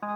Hey,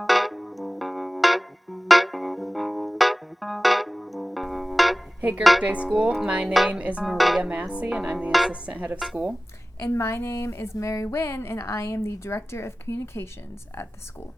Kirk Day School. My name is Maria Massey, and I'm the assistant head of school. And my name is Mary Wynn, and I am the director of communications at the school.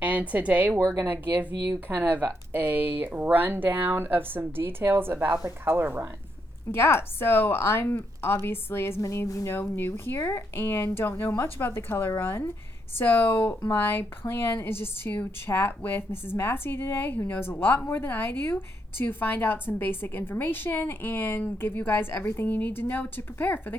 And today we're going to give you kind of a rundown of some details about the color run. Yeah, so I'm obviously, as many of you know, new here and don't know much about the color run. So my plan is just to chat with Mrs. Massey today, who knows a lot more than I do, to find out some basic information and give you guys everything you need to know to prepare for the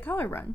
color run.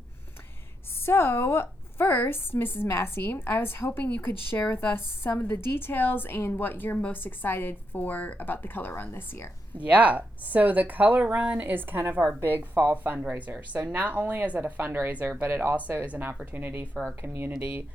So, first, Mrs. Massey, I was hoping you could share with us some of the details and what you're most excited for about the color run this year. Yeah, so the color run is kind of our big fall fundraiser. So, not only is it a fundraiser, but it also is an opportunity for our community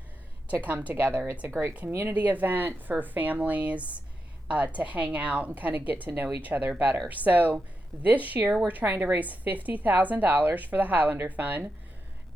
to come together. It's a great community event for families uh, to hang out and kind of get to know each other better. So this year we're trying to raise $50,000 for the Highlander Fund.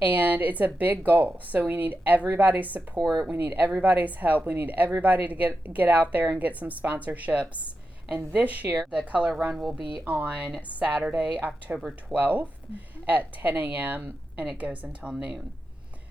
And it's a big goal. So we need everybody's support. We need everybody's help. We need everybody to get get out there and get some sponsorships. And this year, the color run will be on Saturday, October 12th mm-hmm. at 10 a.m. and it goes until noon.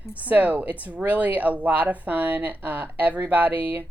Okay. So it's really a lot of fun. Uh, everybody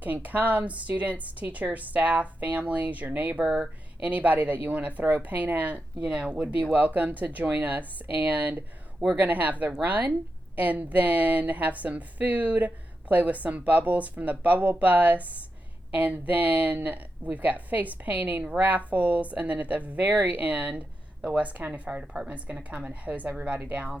can come students, teachers, staff, families, your neighbor, anybody that you want to throw paint at, you know, would be welcome to join us. And we're going to have the run and then have some food, play with some bubbles from the bubble bus. And then we've got face painting, raffles, and then at the very end, the West County Fire Department is going to come and hose everybody down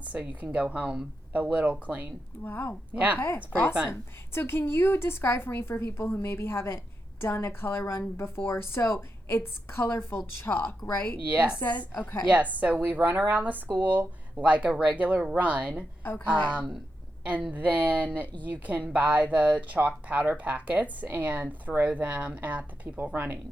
so you can go home a little clean. Wow. Yeah, okay. it's pretty awesome. fun. So, can you describe for me for people who maybe haven't done a color run before? So, it's colorful chalk, right? Yes. You said? Okay. Yes. So, we run around the school like a regular run. Okay. Um, and then you can buy the chalk powder packets and throw them at the people running.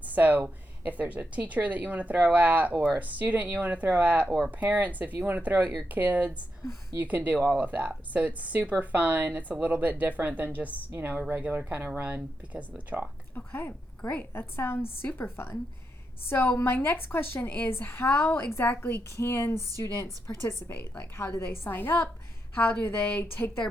So, if there's a teacher that you want to throw at, or a student you want to throw at, or parents, if you want to throw at your kids, you can do all of that. So it's super fun. It's a little bit different than just, you know, a regular kind of run because of the chalk. Okay, great. That sounds super fun. So, my next question is how exactly can students participate? Like, how do they sign up? How do they take their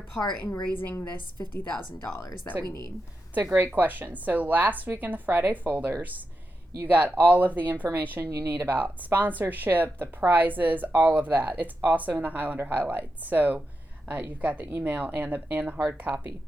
part in raising this $50,000 that we need? It's a great question. So, last week in the Friday folders, you got all of the information you need about sponsorship, the prizes, all of that. It's also in the Highlander highlights. So uh, you've got the email and the and the hard copy.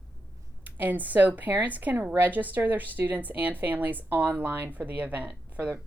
And so parents can register their students and families online for the event for the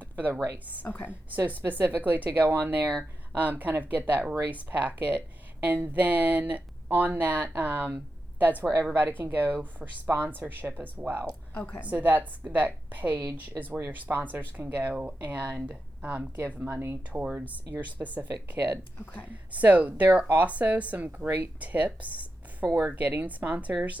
for the race. Okay. So specifically to go on there, um, kind of get that race packet, and then on that um, that's where everybody can go for sponsorship as well. Okay. So that's that page is where your sponsors can go and um, give money towards your specific kid. Okay. So there are also some great tips for getting sponsors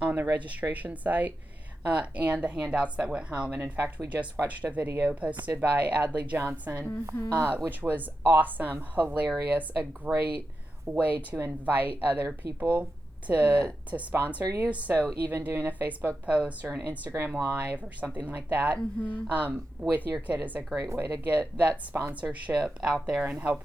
on the registration site. Uh, and the handouts that went home. And in fact, we just watched a video posted by Adley Johnson, mm-hmm. uh, which was awesome, hilarious, a great way to invite other people to yeah. to sponsor you. So even doing a Facebook post or an Instagram live or something like that mm-hmm. um, with your kid is a great way to get that sponsorship out there and help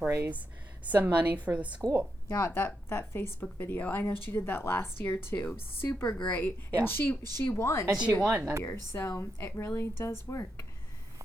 raise some money for the school. Yeah, that that Facebook video. I know she did that last year too. Super great. Yeah. And she she won. And she, she won that year. So it really does work.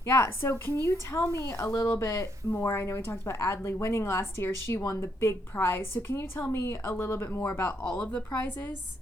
Yeah, so can you tell me a little bit more? I know we talked about Adley winning last year. She won the big prize. So can you tell me a little bit more about all of the prizes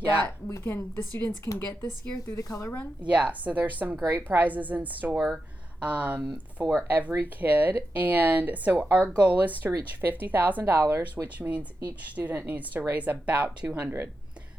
yeah. that we can the students can get this year through the color run? Yeah, so there's some great prizes in store um, for every kid. And so our goal is to reach $50,000, which means each student needs to raise about 200.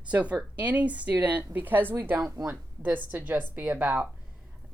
So for any student because we don't want this to just be about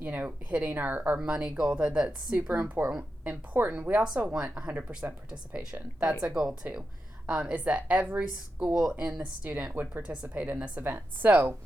you know hitting our, our money goal that that's super mm-hmm. important important. We also want 100% participation. That's right. a goal too um, is that every school in the student would participate in this event. So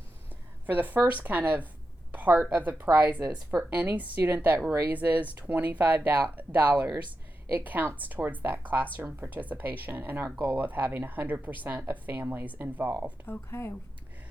for the first kind of part of the prizes for any student that raises $25 it counts towards that classroom participation and our goal of having 100% of families involved. Okay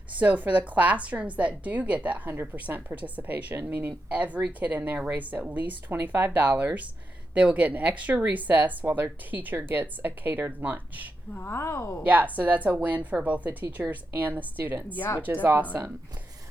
So for the classrooms that do get that 100% participation, meaning every kid in there raised at least $25, they will get an extra recess while their teacher gets a catered lunch. Wow. Yeah, so that's a win for both the teachers and the students, Yeah, which is definitely. awesome.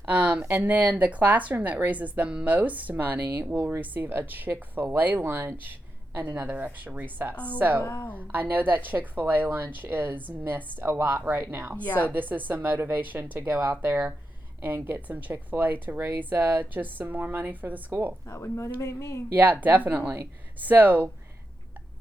Um, and then the classroom that raises the most money will receive a Chick fil A lunch and another extra recess. Oh, so wow. I know that Chick fil A lunch is missed a lot right now. Yeah. So this is some motivation to go out there and get some Chick fil A to raise uh, just some more money for the school. That would motivate me. Yeah, definitely. So,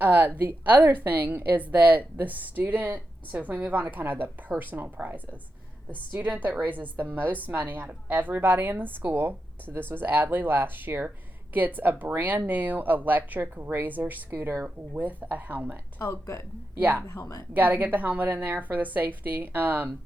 uh, the other thing is that the student, so if we move on to kind of the personal prizes, the student that raises the most money out of everybody in the school, so this was Adley last year, gets a brand new electric Razor scooter with a helmet. Oh, good. Yeah. Helmet. Got to get the helmet in there for the safety. Um,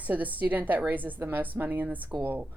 so, the student that raises the most money in the school,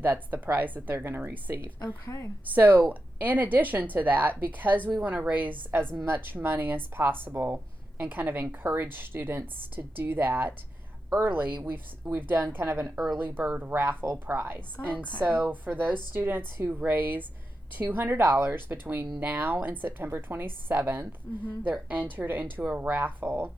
that's the prize that they're going to receive. Okay. So, in addition to that, because we want to raise as much money as possible and kind of encourage students to do that early, we've we've done kind of an early bird raffle prize. And so for those students who raise $200 between now and September 27th, Mm-hmm. they're entered into a raffle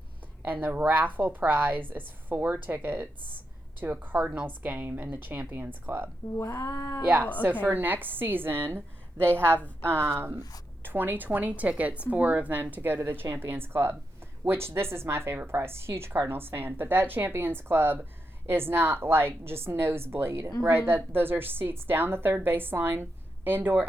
and the raffle prize is four tickets to a Cardinals game in the Champions Club. Wow. Yeah. So okay. for next season, they have um, 2020 tickets, 4 Mm-hmm. of them to go to the Champions Club, which this is my favorite prize. Huge Cardinals fan, but that Champions Club is not like just nosebleed, Mm-hmm. right? That those are seats down the third baseline, indoor,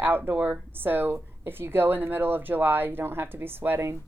outdoor. So if you go in the middle of July, you don't have to be sweating.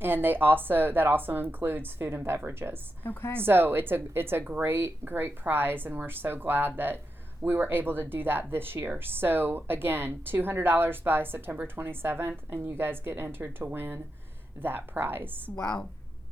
And they also that also includes food and beverages. Okay. So it's a it's a great great prize, and we're so glad that we were able to do that this year. So again, two hundred dollars by September twenty seventh, and you guys get entered to win that prize. Wow.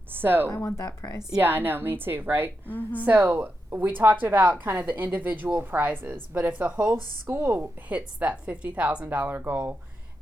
So I want that prize. yeah, I know, me too, right? Mhm. So we talked about kind of the individual prizes, but if the whole school hits that fifty thousand dollar goal,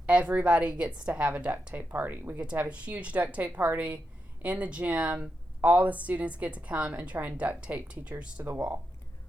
everybody gets to have a duct tape party. We get to have a huge duct tape party in the gym. All the students get to come and try and duct tape teachers to the wall.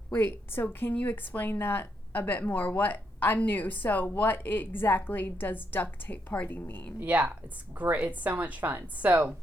Wait. So can you explain that a bit more? What I'm new. So what exactly does duct tape party mean? Yeah, it's great. It's so much fun. So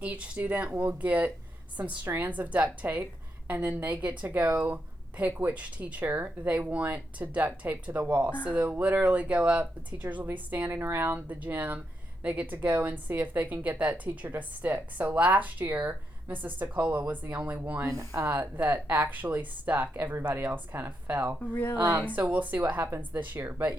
each student will get some strands of duct tape, and then they get to go pick which teacher they want to duct tape to the wall. So they'll literally go up, the teachers will be standing around the gym. They get to go and see if they can get that teacher to stick. So last year, Mrs. Stokola was the only one uh, that actually stuck. Everybody else kind of fell. Really? Um, so we'll see what happens this year. But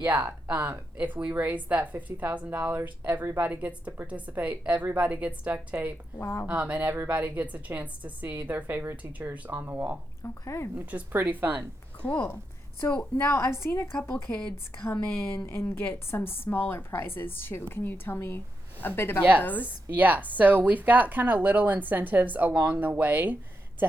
yeah, um, if we raise that fifty thousand dollars, everybody gets to participate. Everybody gets duct tape, wow. um, and everybody gets a chance to see their favorite teachers on the wall, okay. which is pretty fun. Cool. So now I've seen a couple kids come in and get some smaller prizes too. Can you tell me a bit about yes, those? yeah. So we've got kind of little incentives along the way to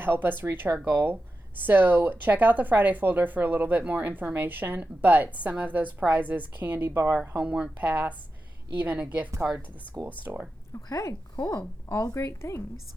help us reach our goal. So check out the Friday folder for a little bit more information. But some of those prizes: candy bar, homework pass, even a gift card to the school store. Okay, cool. All great things.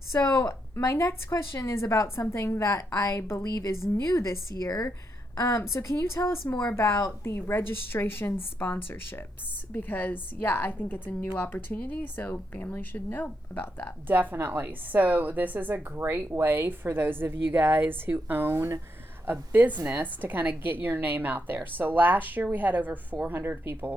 So, my next question is about something that I believe is new this year. Um, so, can you tell us more about the registration sponsorships? Because, yeah, I think it's a new opportunity, so families should know about that. Definitely. So, this is a great way for those of you guys who own a business to kind of get your name out there. So, last year we had over 400 people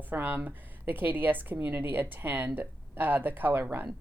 from the KDS community attend uh, the color run.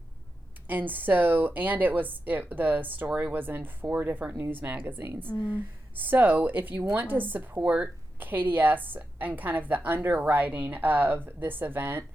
And so, and it was, it, the story was in four different news magazines. Mm. So, if you want to mm. support KDS and kind of the underwriting of this event,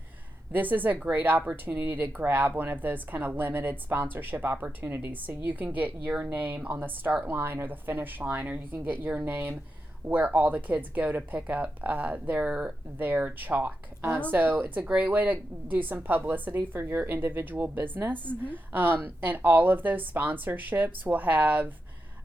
this is a great opportunity to grab one of those kind of limited sponsorship opportunities. So you can get your name on the start line or the finish line, or you can get your name where all the kids go to pick up uh, their their chalk. Um, Oh, So it's a great way to do some publicity for your individual business. Um, and all of those sponsorships will have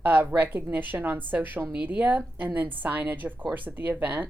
uh, recognition on social media and then signage, of course, at the event.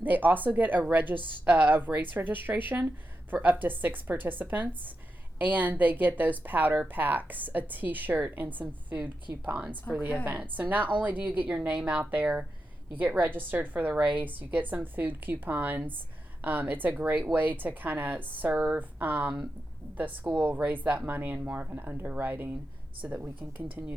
They also get a, regis- uh, a race registration for up to six participants. And they get those powder packs, a T-shirt, and some food coupons for Okay. the event. So not only do you get your name out there, you get registered for the race, you get some food coupons. Um, it's a great way to kind of serve um, the school, raise that money, and more of an underwriting, so that we can continue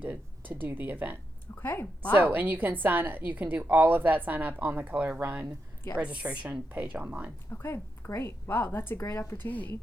to to do the event. Okay. Wow. So, and you can sign, you can do all of that sign up on the Color Run Yes. registration page online. Okay, great. Wow, that's a great opportunity.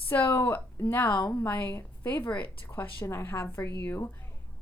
So now, my favorite question I have for you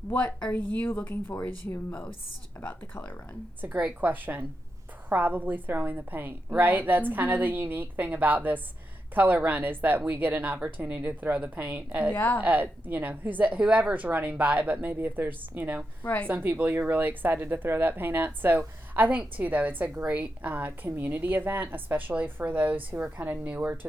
what are you looking forward to most about the color run? It's a great question. Probably throwing the paint, right? Yeah. That's kind of mm-hmm. the unique thing about this color run is that we get an opportunity to throw the paint at, Yeah. at you know who's at, whoever's running by. But maybe if there's you know Right. some people you're really excited to throw that paint at. So I think too though it's a great uh, community event, especially for those who are kind of newer to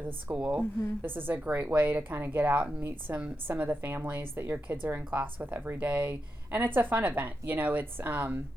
the school. Mhm. This is a great way to kind of get out and meet some some of the families that your kids are in class with every day, and it's a fun event. You know, it's um,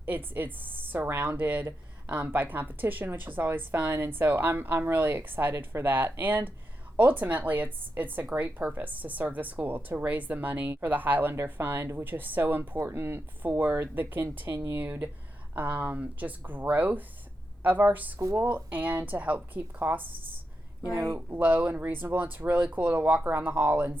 it's it's surrounded um, by competition, which is always fun, and so I'm I'm really excited for that. And ultimately, it's it's a great purpose to serve the school to raise the money for the Highlander Fund, which is so important for the continued um, just growth of our school and to help keep costs you know low and reasonable. It's really cool to walk around the hall and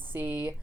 see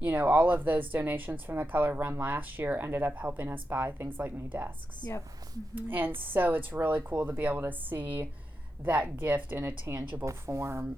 you know all of those donations from the color run last year ended up helping us buy things like new desks Yep. Mhm. and so it's really cool to be able to see that gift in a tangible form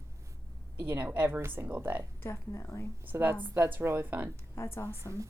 you know every single day Definitely. so that's that's really fun That's awesome.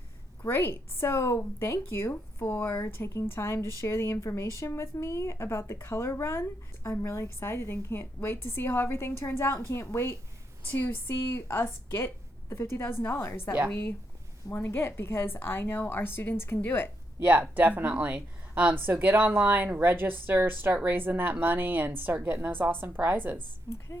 Great. So, thank you for taking time to share the information with me about the color run. I'm really excited and can't wait to see how everything turns out and can't wait to see us get the $50,000 that Yeah. we want to get because I know our students can do it. Yeah definitely um, so get online register start raising that money and start getting those awesome prizes Okay.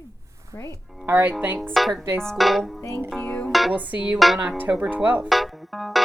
Great. all right thanks kirk day school Thank you. we'll see you on october 12th